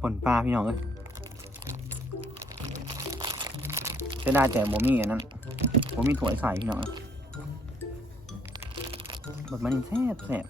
ผลปลาพี่น้องเอ้ยจะได้แต่โมมี่อันนั้นโมมี่ถั่วยใส่พี่น้องเอ้ยบดมันแซ่บแซ่บ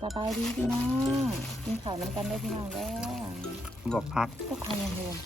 สบายดีพี่น้องกินข้าวน้ำกันได้พี่น้องแล้วบอกพักก็คอยยังโฮม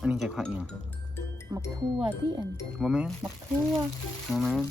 อันนี้จะพักเอียงหมักทั่วที่อันโมแมนหมักทั่วโมแมน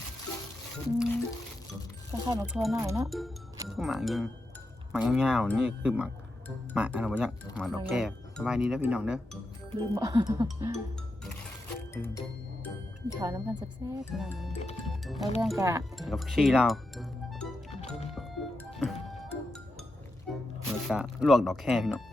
อืมก็ข้าวหมักทั่วหน่อยเนาะก็หมักยังหมักยาวๆนี่คือหมักห มักอะไรบางอย่างหมักดอกแก้วสบายดีแล้วพี่น้องเด้อลืมบ่เออกินข้าวน้ำกันแซ่บๆพี่น้องแล้วเรื่องกะแล้วก็ชี้เราแล้วก็ลวกดอกแค่พี่น้อง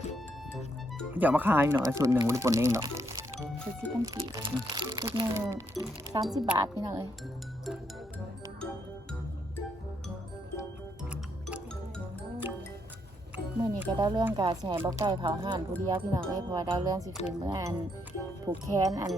อย่ามาขายพี่น้องไอ้ส่วนหนึ่งวันนี้ปนเองดอกคือซิต้องขีดชุดหนึ่งสามสิบบาทพี่น้องเอ้ย เมื่อนี้ก็ได้เรื่องกาแชร์บอกไก่เผาห่านผู้เดียวพี่น้องเอ้ยเพราะว่าได้เรื่องสิคืนเมื่ออันผูกแขนอัน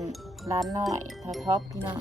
ร้านน้อยทาท็อปพี่น้อง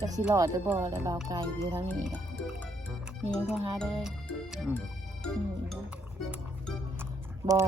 จะสิหลอดจะบอแล้วเบาไก่อยู่ทั้งนี้กะมียังโทรหาเด้ออืมอืมบอ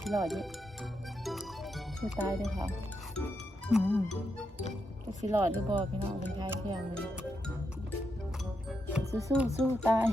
สิหลอดเยอะคือตายด้วยเขาอืมจะสิหลอดหรือบอพี่น้องเป็นชายเครื่องเลยสู้สู้สู้ตาย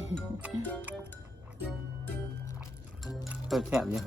เปิแผลอยู่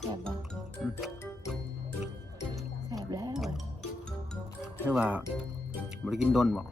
แสบปะแสบแล้วอะหรือว่าบริกินโดนบ่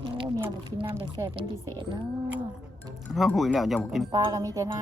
โอ้เมียบอกกินน้ำแต่แสบเป็นพิเศษเนาะถ้าหุยแล้วจะบอกกินปลาก็มีแต่น้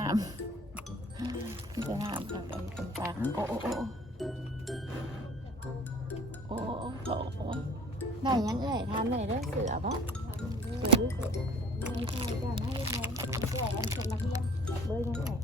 ำมีแต่น้ำผักอันเป็ปลาโอ้โอ้โอ้โอ้โอ้โอ้ ได้ยังเอ่ยทำไหนเด้อเสือบ่เสือดิไม่ใช่จ้าไม่ได้ไหมเสือมันเป็นนักเรียนเบอร์ยังเอ่ย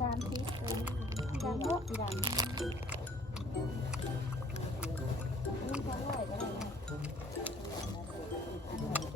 สามสิบดำบ่ดำ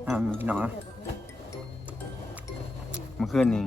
อะหนอมันขึ้นเอง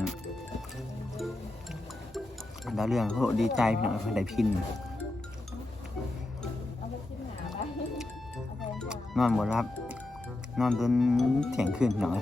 ได้เรื่องโหดีใจพี่น้องได้พิน ได้พินนอนบ่รับ นอนจนเที่ยงคืนพี่อย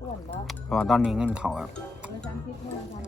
อ้วนบ่เพราะตอนนี้เงินเขาอะ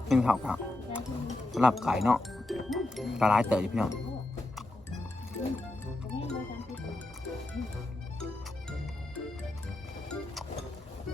เงินเขากับสำหรับไก่เนาะกระไรเต๋ออยู่พี่น้อง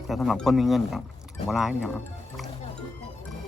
แต่สำหรับคนมีเงินกับผมว่าร้ายพี่น้อง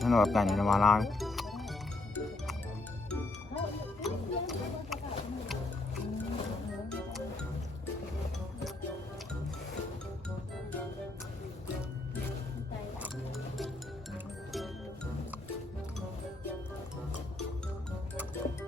สำหรับไก่เนี่ยว่าร้าย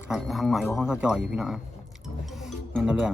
ทางทางหน่อยก็ห้องเขาจอยอยู่พี่น้องเงินตัวเรื่อง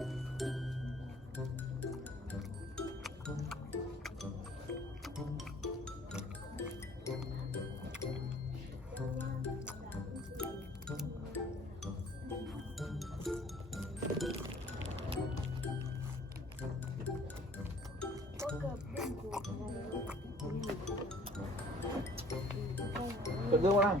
그거랑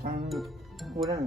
장구랑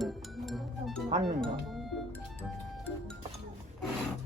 พันหนึ่งเหรอ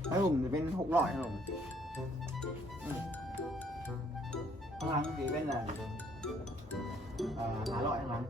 ให้ผมจะเป็นหกร้อยนะผมอืมข้างหลังสีเป็นอะไรเอ่อหาร้อยข้างหลัง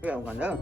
เรื่องก่อนเด้อ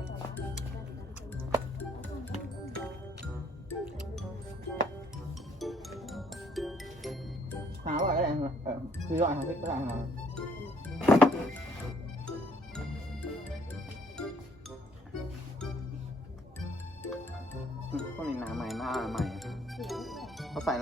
หาว่าอะไรนะเออคือว่าหาพิษก็ได้หาอื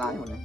ร้านหมดเลย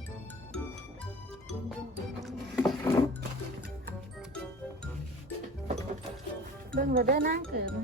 เบิ่งเลยด้อนั่งเกิม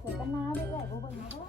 เดี๋ยวก็มาด้วยแหละบ่เบิ่งมาเด้อ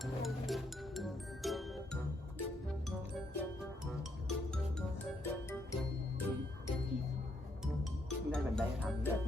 ได้บันไดทำเลือด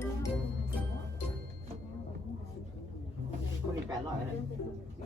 คุณอีกแปดร้อยนะ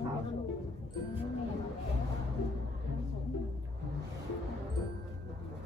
ขาว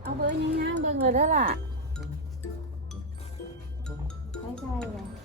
เอาเบอร์ยังย่างเบิ่งเลยได้อล่ะใช่ใช่เลย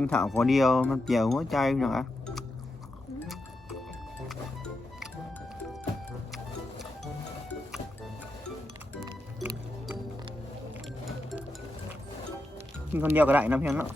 กินข้าวคนเดียวมันเปลี่ยวหัวใจพี่น้องอะกินคนเดียวก็ได้นะเพียงเนาะ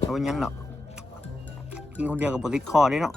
เอาไปยังเนาะกินคนเดียวกับปติดคอได้เนาะ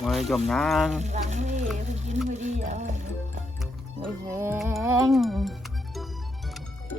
โอ้ยจมยังหลังนี่เพิ่นกินพอดีเอาโอ้ยแพง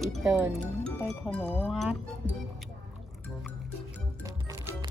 อีเตินไปถนวัด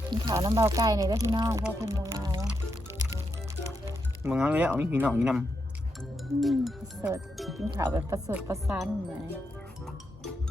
กินข้าวน้ำเบาไก่นี่แล้วพี่น้องพ่อเพิ่นบ่มามึงเอาไปแล้วมีพี่น้องนี่นอืมประเสริฐกินข้าวแบบประเสริฐประสานเหมือน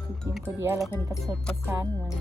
คือกินคนเดียวแล้วเพิ่นประเสริฐประสานเหมือน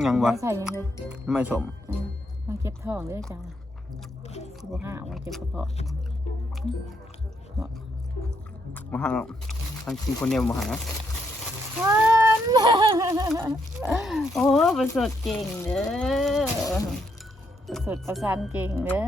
ำยังวะใส่ยังเลยไม่สมอืม มันเจ็บท้องเด้วยจ้าสิบห้าวันเจ็บกระเพาะมาหาเราทางกินคนเดียวมาหาวันโอ้ประเสริฐเก่งเด้อประเสริฐประสานเก่งเด้อ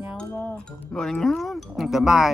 เงาบ่โดนยังยังแต่บ่าย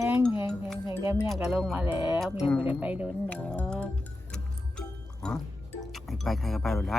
แพงแพงแพงแพงเดี๋ยวเมียก็ลงมาแล้วเมียไม่ได้ไปโดนดอกไอ้ไปใครก็ไปหรอได้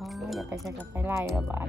อืมอ๋ออย่าไปใส่กับไปไล่ละบาน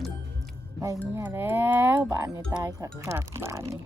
ไปเมียแล้วบานนี่ตายขักขักๆบานนี่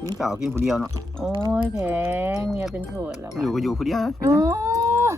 กินเก่ากินผู้เดียวเนาะโอ้ยแพงเมียเป็นโถดแล้วอยู่ก็อยู่ผู้เดียวโอ้ย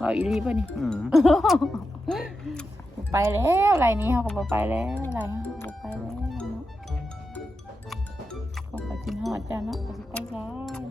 บอกอีรีป่ะนี่อืมไปแล้วไรนี้เขาก็บอกไปแล้วไรนี้เขาก็บอกไปแล้วเนาะเขาไปกินหอดจ้าเนาะเขาสิไปซ้าย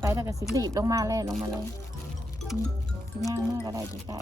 ไปแล้วก็สิรีบลงมาเลยลงมาเลยอืมสิ ย่างเมื่อก็ได้ดีกว่า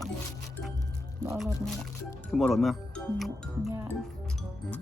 บเอารถมาละคือโมโหลดเมื่ออืมย่างอืม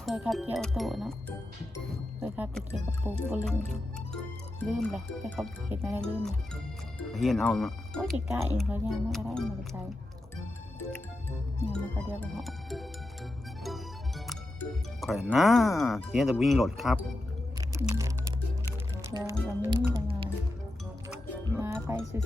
เคยขับเกียร์ออโต้เนาะเคยขับแต่เกียร์กระปุกบ่ลืมลืมเลยแต่เขาเห็นอะไรลืมเลยเฮียนเอาเนาะโอ้ยจิกาเองเขาย่างไม่ได้มาใจย่างมันก็เดียวกันเหรอข่อยนะเสียแต่วิ่งโหลดครับอืมแล้ววันนี้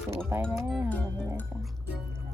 สู่ๆไปแล้วเอาไปเลยจ้ะ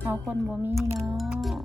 เอาคนบ่มีเนาะ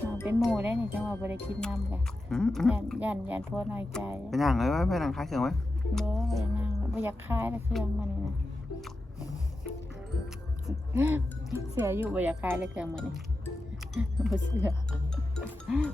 เอาเป็นหมูได้นี่จังหวะบ่ได้กินน้ำกันอืมอืมยันยันยันพวน้อยใจไปนั่งเลยไว้ไปนั่งคล้ายเสียงไว้เบ้อไปนั่งบ่อยากคายแต่เครื่องมันนี่นะเสืออยู่บ่อยากคายเลยเครื่องมันนี่บ่เสือ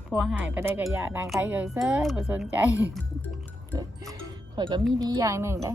พวหายไปได้กระยานางคายเกยเซ้ยบ่สนใจข่อยก็มีดีอย่างหนึ่งได้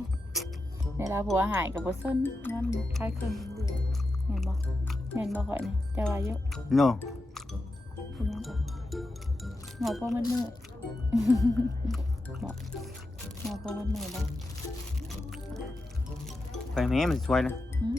เวลาผัวหายกับบ่สนงั้นคายเครื่องเดียวเห็นบ่เห็นบ่ข่อยนี่จะว่าเยอะโน่เป็นยังไงหมอพ่อมันมืดหมอหมอพ่อมันมืดได้ไปแม่มันสวยนะหืม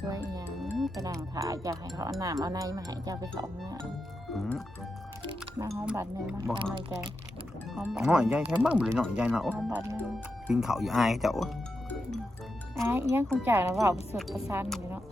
ช่วยอีหยัง กระด่างถาอยากให้เขาเอาน้ำเอาในมาให้เจ้าไปเขาห้องน้อืมำมาห้องบัตรหนึ่งมาบ่ ทำหน่อยใจห้องบัตรน้อยใหญ่แค่บ้างบ่เลยน้อยใหญ่เนาะห้องบัตรหนึ่งกินข้าวอยู่อายเจ้าอ้ายอีหยังคงจ่ายแล้วว่าสุดประสานอยู่เนาะ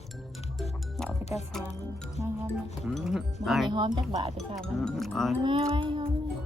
บอกไปจะฟังนั่งห้องนะอืมมันอายมีห้องจักบาทจะค่ะมันอืมอืมห้ออายงแม่ไว้ห้องแม่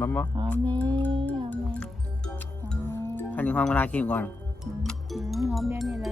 บ้าบ่ห้องแม่ห้องแม่ห้องแม่ท่านนี้ความเวลากินก่อนอืมอืมห้องเดียวนี่แหละ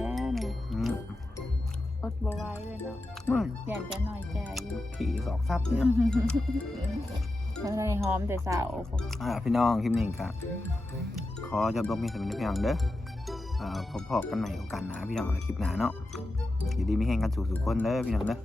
เนี่ยอืม อดบ่ไหว้เลยเนาะอืมอยากจะหน่อยใจอยู่ขี่สอกซับเนี่ยมันก็หอมแต่สาวอ่าพี่น้องคลิปนี้ครับขอจบลงเพียงเท่านี้พี่น้องเด้ออ่าพบพอกันใหม่โอกาสหน้าพี่น้องในคลิปหน้าเนาะอยู่ดีมีแห่งกันสู่สู่คนเด้อพี่น้องเด้อ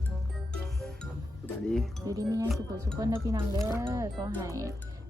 สวัสดีอยู่ดีมีแห้งสุขสุขคนเด้อพี่น้องเด้อก็ให้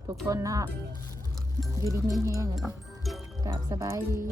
ทุกคนเนาะอยู่ดีมีแห้งเนาะกราบสบายดี